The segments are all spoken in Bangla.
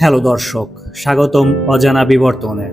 হ্যালো দর্শক, স্বাগতম অজানা বিবর্তনে।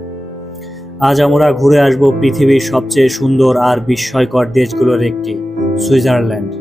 আজ আমরা ঘুরে আসব পৃথিবীর সবচেয়ে সুন্দর আর বিস্ময়কর দেশগুলোর একটি, সুইজারল্যান্ড।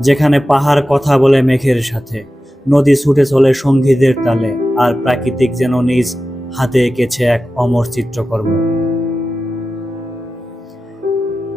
যেখানে পাহাড় কথা বলে মেঘের সাথে, নদী ছুটে চলে সঙ্গীতের তালে, আর প্রাকৃতিক যেন নিজ হাতে এঁকেছে এক অমর চিত্রকর্ম।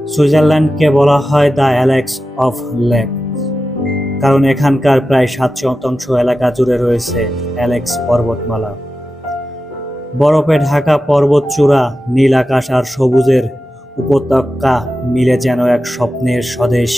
সুইজারল্যান্ডকে বলা হয় দ্য অ্যালেক্স অফ লেক। কারণ এখানকার প্রায় সাত শতাংশ এলাকা জুড়ে রয়েছে অ্যালেক্স পর্বতমালা। বরফে ঢাকা পর্বতচূড়া নীল আকাশ আর সবুজের উপত্যকা মিলে যেন এক স্বপ্নের স্বদেশ।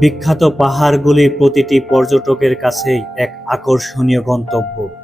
বিখ্যাত পাহাড়গুলি প্রতিটি পর্যটকের কাছেই এক আকর্ষণীয় গন্তব্য।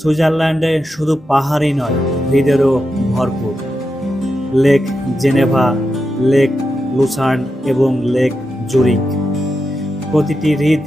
সুইজারল্যান্ডে শুধু পাহাড়ই নয় হ্রদেরও ভরপুর। লেক জেনেভা, লেক লুসার্ন এবং লেক জুরিক প্রতিটি হ্রদ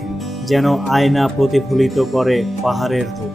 যেন আয়না প্রতিফলিত করে পাহাড়ের রূপ।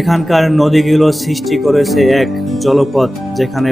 এখানকার নদীগুলো সৃষ্টি করেছে এক জলপথ যেখানে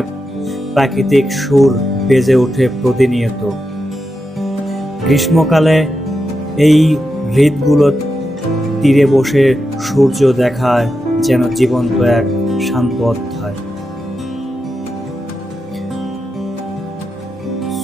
প্রাকৃতিক সুর বেজে ওঠে প্রতিনিয়ত। গ্রীষ্মকালে এই হৃদগুলো তীরে বসে সূর্য দেখায় যেন জীবন্ত এক শান্ত অধ্যায়।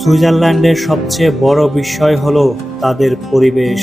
সুইজারল্যান্ডের সবচেয়ে বড় বিষয় হলো তাদের পরিবেশ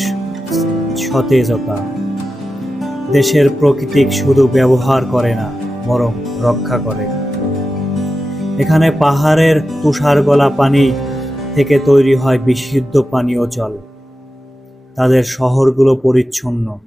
সতেজতা। দেশের প্রকৃতিক শুধু ব্যবহার করে না, বরং রক্ষা করে। এখানে পাহাড়ের তুষার গলা পানি থেকে তৈরি হয় বিশুদ্ধ পানীয় জল। তাদের শহরগুলো পরিচ্ছন্ন,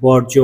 বর্জ্য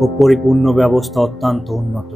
ও পরিপূর্ণ ব্যবস্থা অত্যন্ত উন্নত।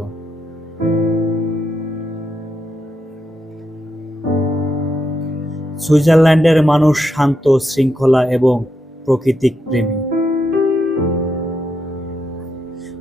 সুইজারল্যান্ডের মানুষ শান্ত, শৃঙ্খলা এবং প্রকৃতিক প্রেমী।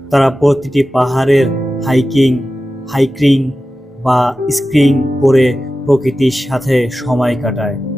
তারা প্রতিটি পাহাড়ের হাইকিং হাইকিং বা স্কিং করে প্রকৃতির সাথে সময় কাটায়।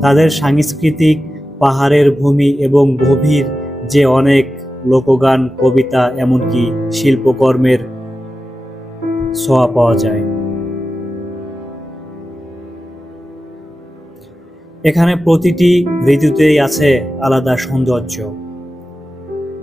তাদের সাংস্কৃতিক পাহাড়ের ভূমি এবং গভীর যে অনেক লোকগান, কবিতা, এমনকি শিল্পকর্মের ছোঁয়া পাওয়া যায়। এখানে প্রতিটি ঋতুতেই আছে আলাদা সৌন্দর্য।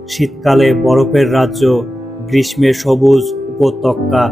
শীতকালে বরফের রাজ্য, গ্রীষ্মে সবুজ উপত্যকা,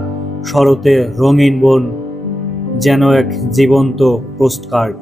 শরতে রঙিন বন, যেন এক জীবন্ত পোস্টকার্ড।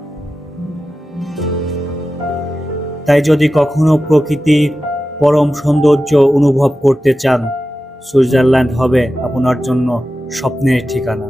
তাই যদি কখনো প্রকৃতির পরম সৌন্দর্য অনুভব করতে চান, সুইজারল্যান্ড হবে আপনার জন্য স্বপ্নের ঠিকানা।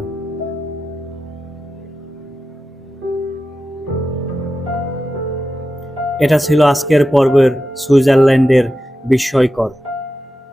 এটা ছিল আজকের পর্বের সুইজারল্যান্ডের বিস্ময়কর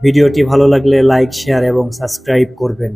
ভিডিওটি ভালো লাগলে লাইক, শেয়ার এবং সাবস্ক্রাইব করবেন।